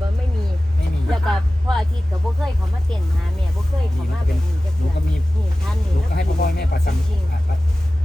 บบนี้บ่ไม่มีไม่มีแล้วก็พ่ออาทิตย์ก็บ่เคยเขามาเต้นหาแม่บ่เคยเขามาแบบนี้จักหนูเทื่อก็มีนี่ท่านนี่หนูก็ให้พ่อพ่อแม่ประสัมจริงอ่าประ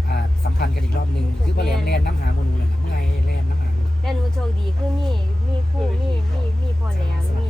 อ่าสัมพันธ์กันอีกรอบหนึ่งคือประเรียนแลนน้ำหาโมนูเลยนะเมื่อไงแลนน้ำหาลูกๆแล้วหนูโชคดีคือมีมีครูมีมีมีพ่อแหลมมี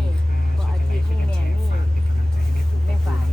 ก็อาชีพที่แม่นี่เป็นกำลังใจให้แม่ปู่แม่ฝาก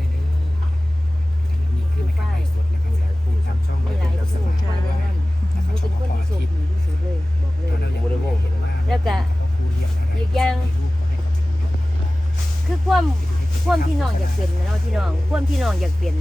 องอยากเปลี่ยนนะเนาะพี่น้องความพี่น้องอยากเปลี่ยน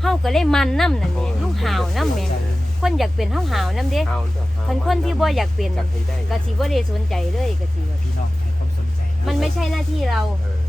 เฮาก็เลยมันนํนั่นนี่ลูกหาวนํแม่คนอยากเปลี่ยนเฮาหาวนํเด้เอาจ้ะเอาคนคนที่บ่อยากเปลี่ยนจักให้ได้ก็สิบ่ได้สนใจเลยก็สิแบบพี่น้องให้ความสนใจนะมันไม่ใช่หน้าที่เราเออ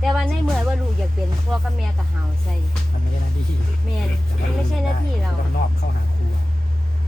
แต่ว่าในเมื่อว่าลูกอยากเปลี่ยนพ่อกับแม่ก็หาวใส่มันไม่ใช่หน้าที่แม่นมันไม่ใช่หน้าที่เราต้องนอบเข้าหาครูอะ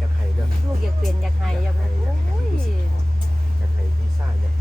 จักให้เด้อลูกอยากเปลี่ยนอยากหายอยากโอ้ยจักให้วีซ่าจัก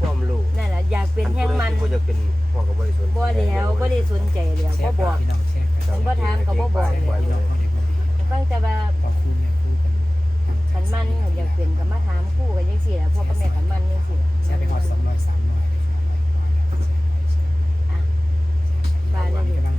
ความรู้นั่นแหละอยาก เป็นแห้งมันบ่จะเป็นพ่อก็บ่ได้สนใจบ่แล้วบ่ได้สนใจแล้วแชบ่ร์บอกพี่น้องแชร์กันผมบ่ถามก็บ่บอกพี่น้องเขาเด็กมันดีฟังแต่ว่าพอครูแม่ครูเป็นคันมันอยากเปลี่ยนก็มาถามครู่กันจังซี่ล่ะพ่อกับแม่คันมันจังซี่แชร์ไปหอดสองร้อยสามร้อยได้สองร้อยร้อยแล้วแชร์ไปแชร์อะไปแชร์ไปมีกำลัง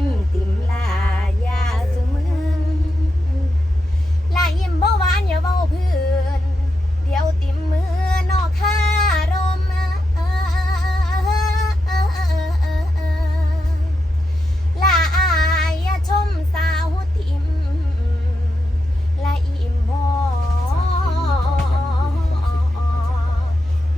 รับยิ้มติ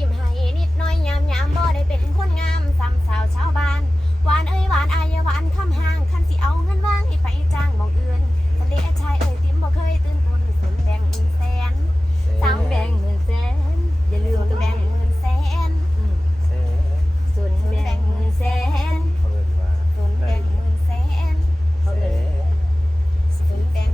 ยิ้มให้นิดน้อยยามยามบ่ได้เป็นคนงามซ้ำสาวชาวบ้านหวานเอ้ยหวานอายหวานคำห่างคันสิเอาเงินว่างให้ไปจ้างหมองอื่นสันเดช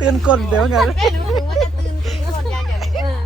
ตื่นก้นเดี๋ยวงั้นไม่รู้ถึงว่าจะตื่นตื่นกลอย่างอย่างไรเออ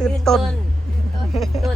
ตื่นต้นต้นเงินต้น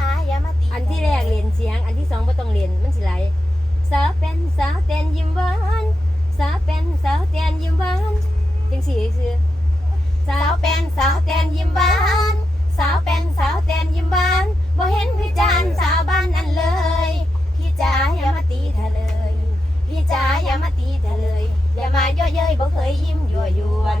ย่อเย้ยบ่เคยยิ้มยั่วยวน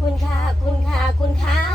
คุณค่าคุณค่าคุณค่า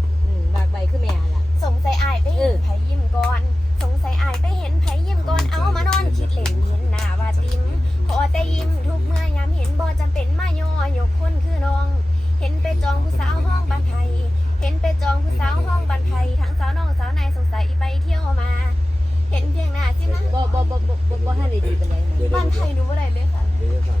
เห็นเพียงหน้าสินะบ่บ่บ่บ่บ่บ่ให้ได้ดีปานใดแม่เดี๋ยวบ้านไทยดูบ่ได้เลยค่ะเดี๋ยวครับ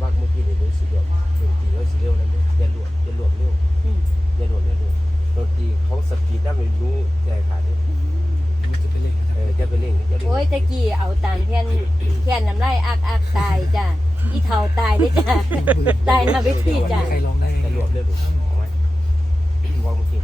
บักเมื่อกี้นี่รู้สึกว่าดนตรีเขาสิเร็วนั่นเด้อย่าหลวมอย่าหลวมเร็วอืมอย่าหลวมอย่าหลวมดนตรีเขาสปีดได้ไม่รู้ใจขาดเด้มันจะเป็นเรื่องเอออย่าไปเร่งอย่าเร่งโอ้ยตะกี้เอาตามแค่นแค่นน้ำลายอักอักตายจ้ะอีเฒ่าตายเลยจ้ะตายหน้าเวทีจ้ะใครร้องได้อย่าหลวมเร็วดูเอาไว้วางเมื่อกี้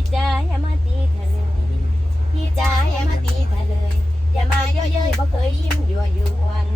พี่จ๋าอย่ามาตีเธอเลยพี่จ๋าอย่ามาตีเธอเลยอย่ามาเย่อเย้ยบ่เคยยิ้มยั่วยวน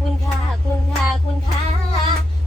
คุณค่าคุณค่าคุณค่า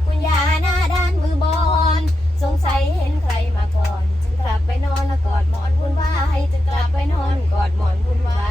คุณยาหน้าด้านมือบอลสงสัยเห็นใครมาก่อน จะกลับไปนอนแล้วกอดหมอนคุณว่าให้จะกลับไปนอนกอดหมอนคุณว่า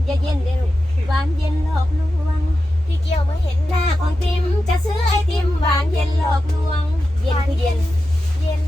อกลวงอย่าเย็นเด้อลูกหวานเย็นหลอกลวง พี่เกี่ยวเมื่อเห็นหหน้าน้าขขอองงติติมมจะซื้อไอติมหวานเย็นหลอกลวง เย็นคือเย็น เย็น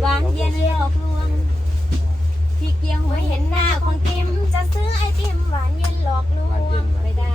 หวานเย็นหลอกลวง พี่เกียวเมื่ไม่อเห็เห็นนหหน้าน้าขขอองงติติมมจะซื้อไอติมหวานเย็นหลอกลวง ไม่ได้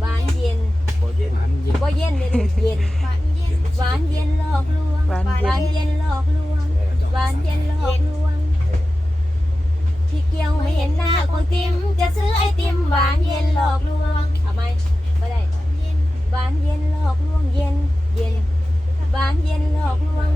หวานเย็นบ่เย็นหวานเย็นว่าเย็นเลยลูกเย็น หวานเย็นหวานเย็นหลอกลวง หวานหเย็วานนเย็นหลอกลวง หวานเย็นหลอกลวงานเย็นหลอกลวงเย็นเย็นหวานเย็นหลอกลวง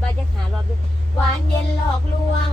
บาจะหารอบด้วยหวานเย็นหลอกลวง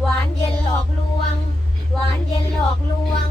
หวานเย็นหลอกลวง หวานเย็นหลอกลวง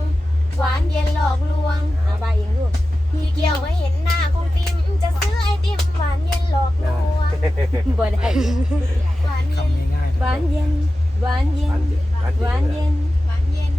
หวานเย็นหลอกลวงเอาบาเองลูกพี่เกี่ยวไม่เห็นหน้าของติมจะซื้อไอติมหวานเย็นหลอกลวงบ่ได้หวานเย็นคำง่ายๆหวานเย็นหวานเย็นหวานเย็นหวานเย็น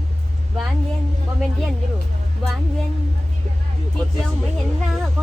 หวานเย็นบ่เป็นเย็นดิลูกหวานเย็น พี่เกียวไม่เห็นหน้าข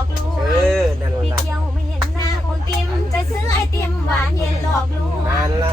อกลวงเออนั่นพี่ล่ะเกียวไม่เห็นหหน้าน้าขขอองงติมจะซื้อไอติมหวานเย็นหลอกลวงนานละ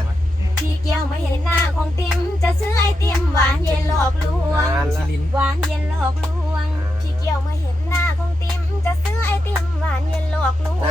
พี่เกี่ยวไม่เห็นหน้าของติมจะซื้อไอติมหวานเย็นหลอกลวงนานชิละลินหวานเย็นหลอกลวง พี่เกี่ยวไม่เห็นหน้าของติมจะซื้อไอติมหวานเย็นหลอกลวเอ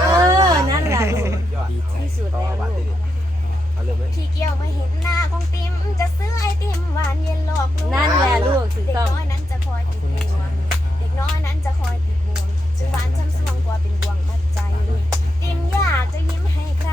งอนั่นแหละลูกยอดดีใจที่สุดต่อแล้วบาทลูที่กนี่เอาเริ่มไหมพี่เกี่ยวไม่เห็นหน้าของติมจะซื้อไอติมหวานเย็นหลอกลวงนั่นแหละลูกถูกเด็กต้องน้อยนั้นจะคอยขอบติดคุณห่วงเด็กน้อยนั้นจะคอยติด เป็นห่วงมัดใจติมอยากจะยิ้มให้ใคร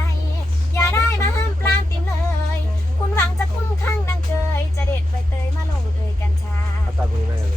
อย่าได้มาห้ามปลามติมเลย คุณหวังจะคุ้มข้างดังเกย จะเด็ดใบเตยมาลงเอยกัญชา เอาตาบุญนั่นเลย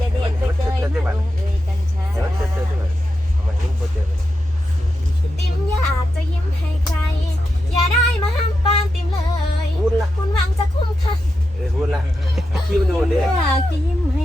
จะเด็ดไปเตยมาลงเอยกัญชา เดี๋ยวเจอเจอที่ไหนเอามาให้บ่เจอกันติมอยากจะยิ้มให้ใคร อย่าได้มาห้ามปรามติมเลยหุ้นละคุณหวังจะคุ้มข้างเออหุ้นละคิวดูเนี่ยอยากจะยิ้มใ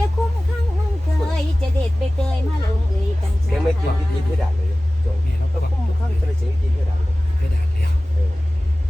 จะคุ้มข้างนั่งเคยจะเด็ดไปเตยมาลงเอยกัญชายังไม่กินกินที่ด่านเลยจงแม่เราก็ก็คุ้มข้างจะได้เสียงกินที่ด่านเลยเพดานแล้วเออ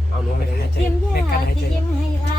เอาหนูไปได้ใจติมอแม่ยากันกหายจะใจยิ้มให้ใคร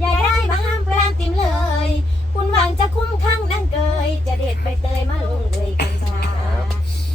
อย่าได้มาห้ามปรามติมเลย คุณหวังจะคุ้มข้างนั่งเกยจะเด็ดใบเตยมาลงเอยกัญชา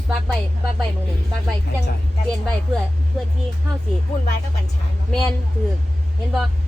บักใบบักใบมือหนึ่งบักใบยังเปลี่ยนใบเพื่อเพื่อที่เข้าสีวุ่นวายกับกัญชาเนาะแมนถือเห็นบ่ถ้า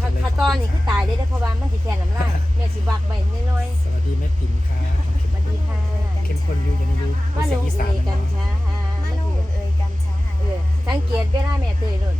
ถ้าถ้าตอนนี่คือตายเลยเด้อเพราะว่ามันสิแค่น้ำลายแม่สิบักใบน้อยสวัสดีแม่ติ๋มค่ะของเข้มๆสวัสดีค่ะเข้มข้นอยู่อย่าลืมดูมาลเสียงงอีเอสานยกันะญชามามันลงสิเอยกัญชาเออสังเกตเวลาแม่เตยโลด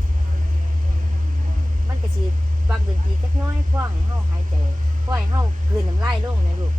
มันก็สิบักดนตรีจักหน้อยเพื่อให้เฮาหายใจเพื่อให้เฮากลืนน้ำลายลงนะลูก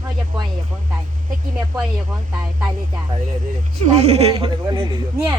เฮาจะปล่อยให้อย่าของตายตะกี้แม่ปล่อยให้อย่าของตายตายเลยจ้ะไปเลยดิตายเลยเขาได้เงินนี่ดีอยู่เนี่ย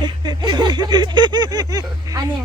อันเนี้ย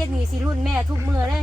เพราะว่าเทียนี่สิรุ่นแม่ทุกมือเลย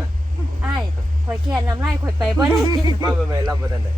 ไอ้ายข่อยแค่น้ำลายข่อยไปบ่ได้มาไปไม่รับไปทันไหน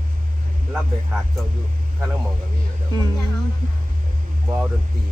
รับไปขาดจองอยู่ข้างล่างมองกับมีเดี๋ยวอืมอย่าเอานะคะบอลดนตรี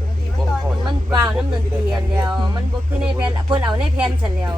ดนตรีวงพ่อมันเปล่าน้ำดนตรีอันเดียว มันบ่คือในแผ่นเพิ่นเอาในแผ่นฉันแล้ว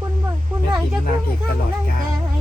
คุณบ่คุณวางจะคุ้มข้างนั่งกาย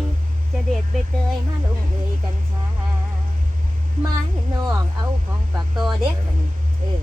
จะเด็ดไปเตยมาลงเอยกันชามาให้น้องเอาของฝากตัวเด็กบัดนี้เออ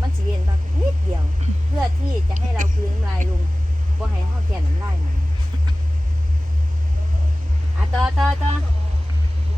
มันสีเย็นบางนิดเดียว เพื่อที่จะให้เราคืนน้ำลายลงบ่ให้ห้องแก่น้ำลายมันอะต่อต่อต่อ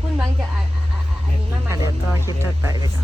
คุณบังจะอะอะอะอะอันนี้มาใหม่อะเดี๋ยวต่อคลิปถัดไปเลยค่ะ